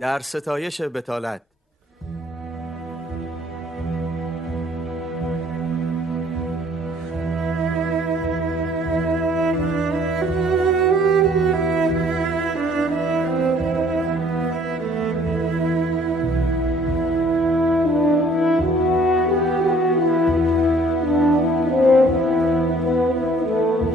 در ستایش بتالت.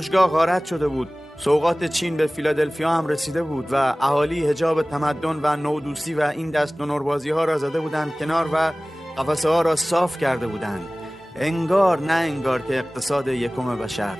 فروشگاه غارت شده بود. سوقات چین به فیلادلفیا هم رسیده بود و اهالی هجاب تمدن و نودوسی و این دست دونوربازی ها را زده بودند کنار و قفسه ها را صاف کرده بودند. انگار نه انگار که اقتصاد یکم بشر.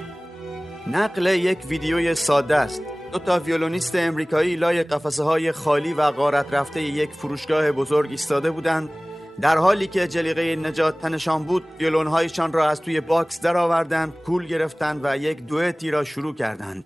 نقل یک ویدیوی ساده است. دو تا ویولونیست امریکایی لای قفسه های خالی و غارت رفته یک فروشگاه بزرگ ایستاده بودند. در حالی که جلیقه نجات تنشان بود ویولونهایشان را از توی باکس درآوردند کول گرفتند و یک دوئتی را شروع کردند.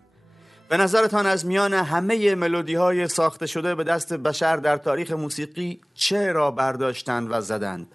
به نظرتان از میان همه ملودی های ساخته شده به دست بشر در تاریخ موسیقی چه را برداشتند و زدند؟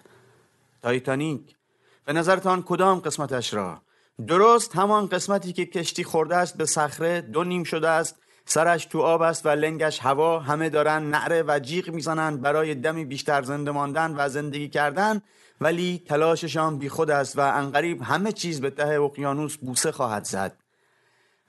تایتانیک. به نظرتان کدام قسمتش را؟ درست همان قسمتی که کشتی خورده است به صخره دو نیم شده است سرش تو آب است و لنگش هوا همه دارن نعره و جیغ می‌زنند برای دمی بیشتر زنده ماندن و زندگی کردن. ولی تلاششان بیخود است و انقریب همه چیز به ته اقیانوس بوسه خواهد زد.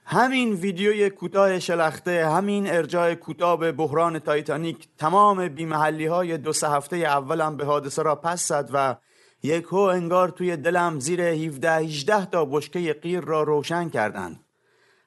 همین ویدیوی کوتاه شلخته همین ارجاع کوتاه به بحران تایتانیک تمام بیمحلی های دو سه هفته اولم به حادثه را پس زد و یک هو انگار توی دلم زیر 17 18 تا بشکه قیر را روشن کردند.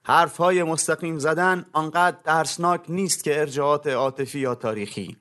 حرف های مستقیم زدن آنقدر ترسناک نیست که ارجاعات عاطفی یا تاریخی.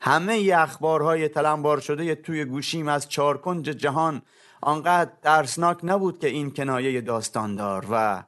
همه اخبارهای تلمبار شده توی گوشیم از چارکنج جهان آنقدر ترسناک نبود که این کنایه داستاندار و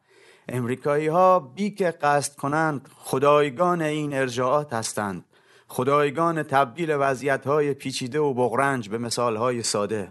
امریکایی ها بی که قصد کنند خدایگان این ارجاعات هستند. خدایگان تبدیل وضعیت های پیچیده و بغرنج به مثال های ساده.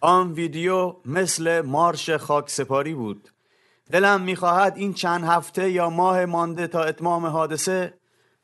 آن ویدیو مثل مارش خاک سپاری بود. دلم می‌خواهد این چند هفته یا ماه مانده تا اتمام حادثه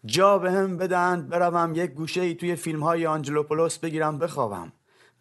جا به هم بدند بروم یک گوشه ای توی فیلم های آنجلوپولوس بگیرم بخوابم.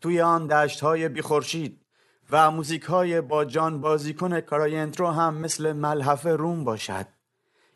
توی آن دشت های بیخورشید و موزیک های با جان بازیکن کاراینترو هم مثل ملحفه روم باشد.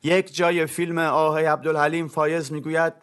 یک جای فیلم آه عبدالحلیم فایز می‌گوید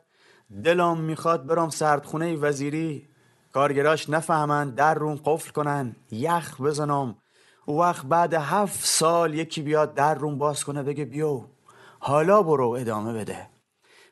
دلم می‌خواد برم سردخونه وزیری. کارگراش نفهمند در روم قفل کنن یخ بزنم. او وقت بعد هفت سال یکی بیاد در روم باز کنه بگه بیو حالا برو ادامه بده.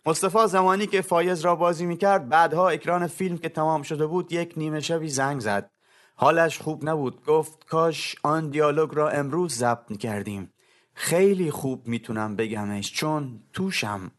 مصطفی زمانی که فایز را بازی می‌کرد بعدها اکران فیلم که تمام شده بود یک نیمه شبی زنگ زد. حالش خوب نبود. گفت کاش آن دیالوگ را امروز ضبط کردیم. خیلی خوب می‌تونم بگمش چون توشم.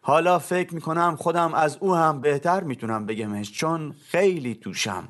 حالا فکر می‌کنم خودم از او هم بهتر می‌تونم بگمش چون خیلی توشم.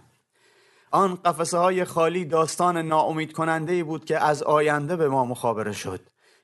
آن قفسه های خالی داستان ناامید کننده بود که از آینده به ما مخابره شد.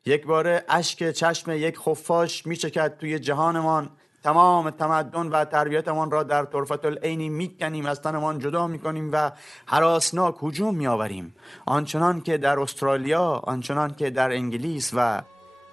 یک باره اشک چشم یک خفاش میچکد توی جهانمان. تمام تمدن و تربیتمان را در طرفت العینی می‌کنیم از تنمان جدا می‌کنیم و هراسناک هجوم میآوریم. آنچنان که در استرالیا آنچنان که در انگلیس و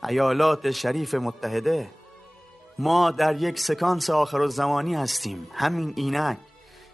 ایالات شریف متحده ما در یک سکانس آخر زمانی هستیم. همین اینک.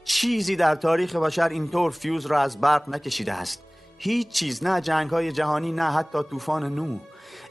چیزی در تاریخ بشر اینطور فیوز را از برق نکشیده است. هیچ چیز نه جنگ های جهانی نه حتی طوفان نوح.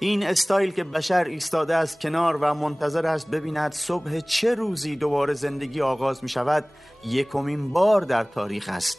این استایل که بشر ایستاده است کنار و منتظر است ببیند صبح چه روزی دوباره زندگی آغاز می شود یکمین بار در تاریخ است.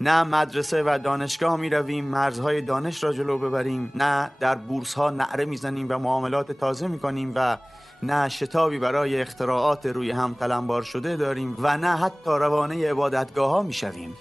نه مدرسه و دانشگاه می رویم مرزهای دانش را جلو ببریم نه در بورس ها نعره می زنیم و معاملات تازه می کنیم و نه شتابی برای اختراعات روی هم تلمبار شده داریم و نه حتی روانه عبادتگاه ها می شویم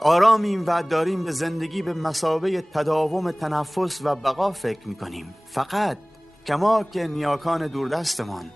آرامیم و داریم به زندگی به مسابه تداوم تنفس و بقا فکر می کنیم فقط کما که نیاکان دوردستمان.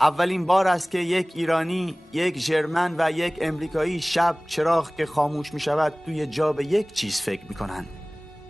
اولین بار است که یک ایرانی، یک جرمن و یک امریکایی شب چراغ که خاموش می شود توی جا به یک چیز فکر می کنند.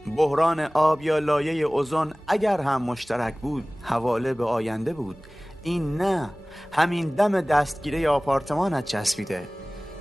بحران آب یا لایه اوزون اگر هم مشترک بود حواله به آینده بود. این نه همین دم دستگیره آپارتمانت چسبیده.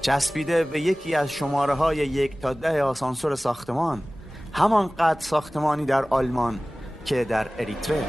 چسبیده به یکی از شماره های یک تا ده آسانسور ساختمان. همان قد ساختمانی در آلمان که در اریتره.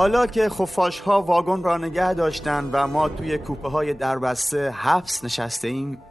حالا که خفاش ها واگن را نگه داشتند و ما توی کوپه های دربسته حبس نشسته ایم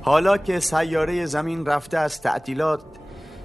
حالا که سیاره زمین رفته از تعطیلات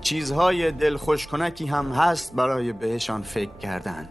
چیزهای دلخوش کنکی هم هست برای بهشان فکر کردن.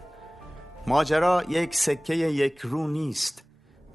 ماجرا یک سکه یک رو نیست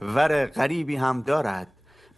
ور غریبی هم دارد.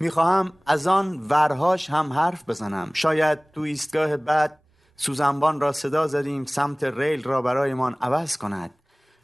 می‌خواهم از آن ورهاش هم حرف بزنم. شاید تو ایستگاه بعد سوزنبان را صدا زدیم سمت ریل را برایمان عوض کند.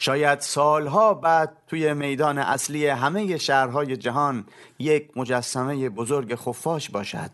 شاید سالها بعد توی میدان اصلی همه شهرهای جهان یک مجسمه بزرگ خفاش باشد.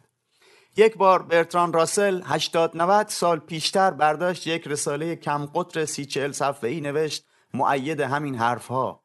یک بار برتران راسل 80 90 سال پیشتر برداشت یک رساله کم قطر سی چهل صفحه ای نوشت معید همین حرفها.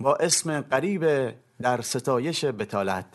با اسم قریب در ستایش بتالت.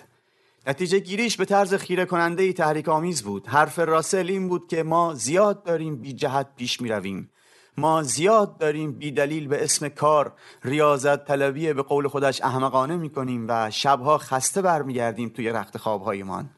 نتیجه گیریش به طرز خیره کننده ای تحریک آمیز بود. حرف راسل این بود که ما زیاد داریم بی جهت پیش می رویم ما زیاد داریم بی دلیل به اسم کار ریاضت طلبی به قول خودش احمقانه می کنیم و شبها خسته برمیگردیم توی رخت خوابهایمان.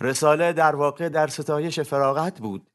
رساله در واقع در ستایش فراغت بود.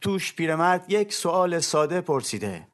توش پیرمرد یک سوال ساده پرسیده.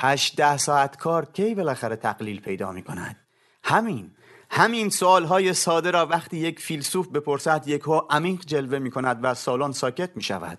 هشت ده ساعت کار کی بالاخره تقلیل پیدا می کند همین همین سوال های ساده را وقتی یک فیلسوف بپرسد یک ها عمیق جلوه می کند و سالن ساکت می شود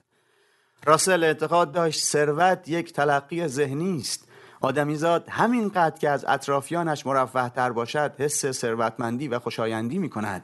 راسل اعتقاد داشت ثروت یک تلقی ذهنی است. آدمیزاد همین قد که از اطرافیانش مرفه تر باشد حس ثروتمندی و خوشایندی می کند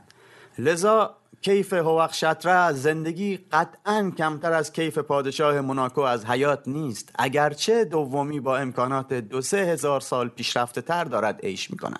لذا کیف هوق شطره زندگی قطعا کمتر از کیف پادشاه موناکو از حیات نیست. اگرچه دومی با امکانات دو سه هزار سال پیشرفته تر دارد عیش می کند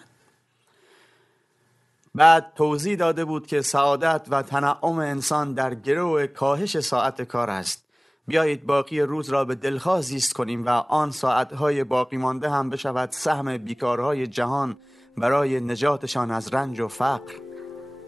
بعد توضیح داده بود که سعادت و تنعم انسان در گروه کاهش ساعت کار است. بیایید باقی روز را به دلخواه زیست کنیم و آن ساعتهای باقی مانده هم بشود سهم بیکارهای جهان برای نجاتشان از رنج و فقر.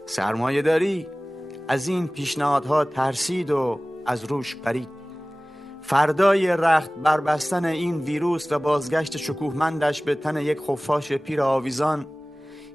سرمایه داری از این پیشنهادها ترسید و از روش پرید فردای رخت بربستن این ویروس و بازگشت شکوهمندش به تن یک خفاش پیر آویزان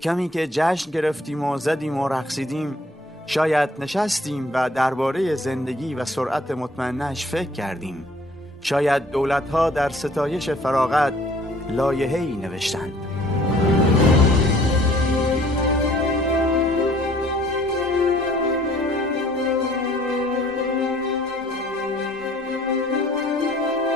کمی که جشن گرفتیم و زدیم و رقصیدیم شاید نشستیم و درباره زندگی و سرعت مطمئنش فکر کردیم. شاید دولتها در ستایش فراغت لایحه‌ای نوشتند.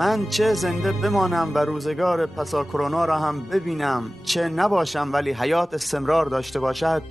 من چه زنده بمانم و روزگار پسا کرونا را هم ببینم چه نباشم ولی حیات استمرار داشته باشد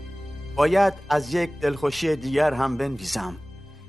باید از یک دلخوشی دیگر هم بنویسم.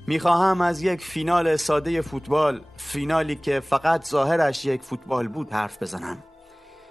می‌خواهم از یک فینال ساده فوتبال فینالی که فقط ظاهرش یک فوتبال بود حرف بزنم.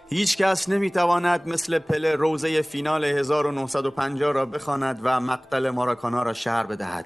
هیچ کس نمی‌تواند مثل پله روزه فینال 1950 را بخواند و مقتل ماراکانا را شهر بدهد.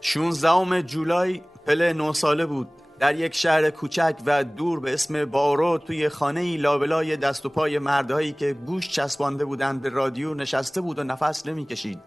16 جولای پله 9 ساله بود. در یک شهر کوچک و دور به اسم بارو توی خانه لابلای دست و پای مردهایی که گوش چسبانده بودند به رادیو نشسته بود و نفس نمی‌کشید.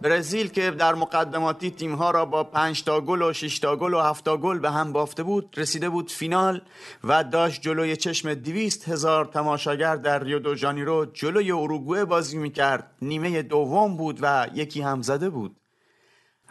برزیل که در مقدماتی تیمها را با پنج تا گل و شش تا گل و هفت تا گل به هم بافته بود رسیده بود فینال و داشت جلوی چشم دویست هزار تماشاگر در ریو دو جانیرو جلوی اروگوئه بازی می‌کرد. نیمه دوم بود و یکی هم زده بود.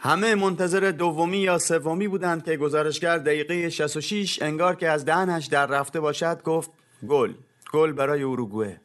همه منتظر دومی یا سومی بودند که گزارشگر دقیقه 66 انگار که از دهنش در رفته باشد گفت گل گل برای اروگوئه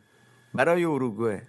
برای اروگوئه.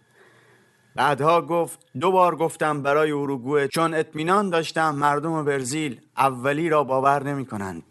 بعدها گفت دو بار گفتم برای اروگوئه چون اطمینان داشتم مردم برزیل اولی را باور نمی کنند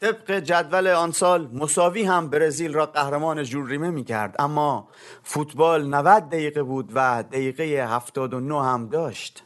طبق جدول آن سال مساوی هم برزیل را قهرمان جوریمه می کرد اما فوتبال 90 دقیقه بود و دقیقه 79 هم داشت.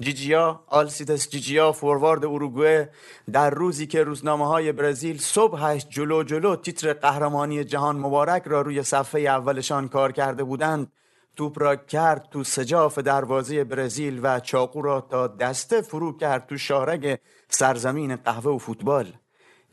جیجیا آلسیتس جیجیا فوروارد اروگوئه در روزی که روزنامه های برزیل صبحش جلو جلو تیتر قهرمانی جهان مبارک را روی صفحه اولشان کار کرده بودند توپ را کرد تو سجاف دروازه برزیل و چاقو را تا دسته فرو کرد تو شارگ سرزمین قهوه و فوتبال.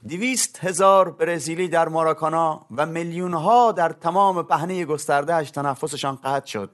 دویست هزار برزیلی در ماراکانا و میلیون ها در تمام پهنه گستردهش تنفسشان قطع شد.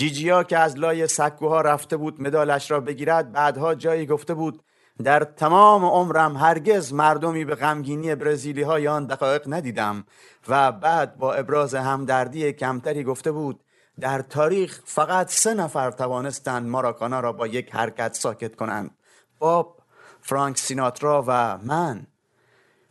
جیجیا که از لای سکوها رفته بود مدالش را بگیرد بعدها جایی گفته بود در تمام عمرم هرگز مردمی به غمگینی برزیلی های آن دقایق ندیدم و بعد با ابراز همدردی کمتری گفته بود در تاریخ فقط سه نفر توانستند ماراکانا را با یک حرکت ساکت کنند. باب فرانک سیناترا و من.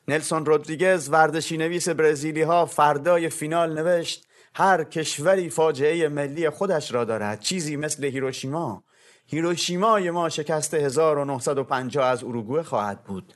نلسون رودریگز ورزشی نویس برزیلی ها فردای فینال نوشت هر کشوری فاجعه ملی خودش را دارد. چیزی مثل هیروشیما. هیروشیمای ما شکست 1950 از اروگوئه خواهد بود.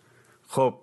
خب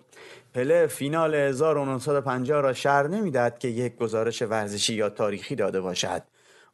پله فینال 1950 را شر نمی‌داد که یک گزارش ورزشی یا تاریخی داده باشد.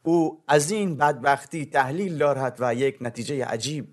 او از این بدبختی تحلیل دارد و یک نتیجه عجیب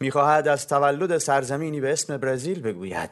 می‌خواهد از تولد سرزمینی به اسم برزیل بگوید.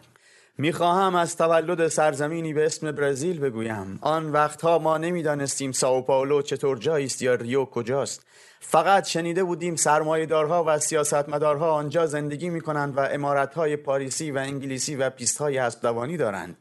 می‌خواهم از تولد سرزمینی به اسم برزیل بگویم. آن وقتها ما نمی‌دانستیم ساو پائولو چطور جایی است یا ریو کجاست. فقط شنیده بودیم سرمایهدارها و سیاستمدارها آنجا زندگی می‌کنند و امارتهای پاریسی و انگلیسی و پیستهای اسبدوانی دارند.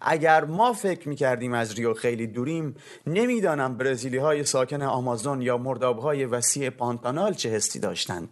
اگر ما فکر می‌کردیم از ریو خیلی دوریم نمی‌دانم برزیلی های ساکن آمازون یا مرداب های وسیع پانتانال چه حسی داشتند.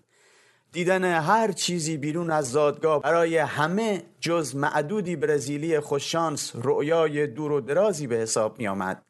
دیدن هر چیزی بیرون از زادگاه برای همه جز معدودی برزیلی خوششانس رؤیای دور و درازی به حساب می آمد.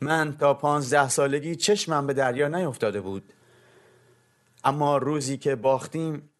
من تا پانزده سالگی چشمم به دریا نیفتاده بود. اما روزی که باختیم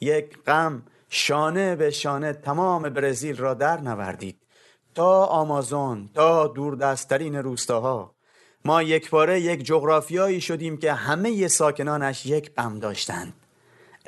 یک غم شانه به شانه تمام برزیل را در نوردید. تا آمازون تا دوردستترین روستاها. ما یک باره یک جغرافیایی شدیم که همه ساکنانش یک غم داشتند.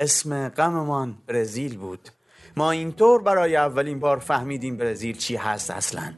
اسم غممان برزیل بود. ما اینطور برای اولین بار فهمیدیم برزیل چی هست اصلا.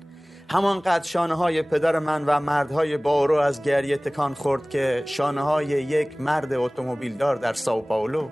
همانقدر شانه های پدر من و مردهای بارو از گریه تکان خورد که شانه های یک مرد اتومبیلدار در ساو پاولو.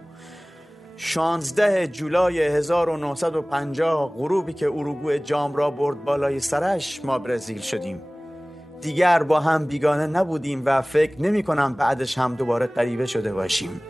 16 جولای 1950 غروبی که اروگوئه جام را برد بالای سرش ما برزیل شدیم. دیگر با هم بیگانه نبودیم و فکر نمی کنم بعدش هم دوباره غریبه شده باشیم.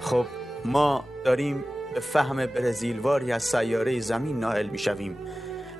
خب ما داریم به فهم برزیلواری از سیاره زمین نائل می شویم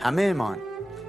همه امان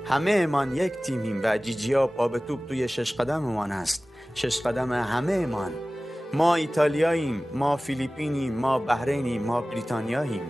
همه امان یک تیمیم و جیجیا پا توپ توی شش قدم امان است شش قدم همه امان. ما ایتالیاییم ما فیلیپینیم ما بحرینیم ما بریتانیاییم.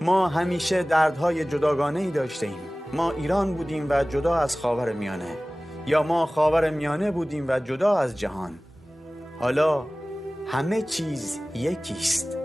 ما همیشه دردهای جداگانه ای داشته ایم ما ایران بودیم و جدا از خاور میانه. یا ما خاور میانه بودیم و جدا از جهان. حالا همه چیز یکیست.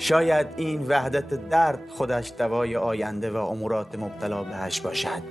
شاید این وحدت درد خودش دوای آینده و امورات مبتلا بهش باشد.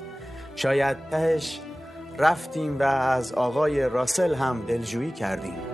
شاید تهش رفتیم و از آقای راسل هم دلجویی کردیم.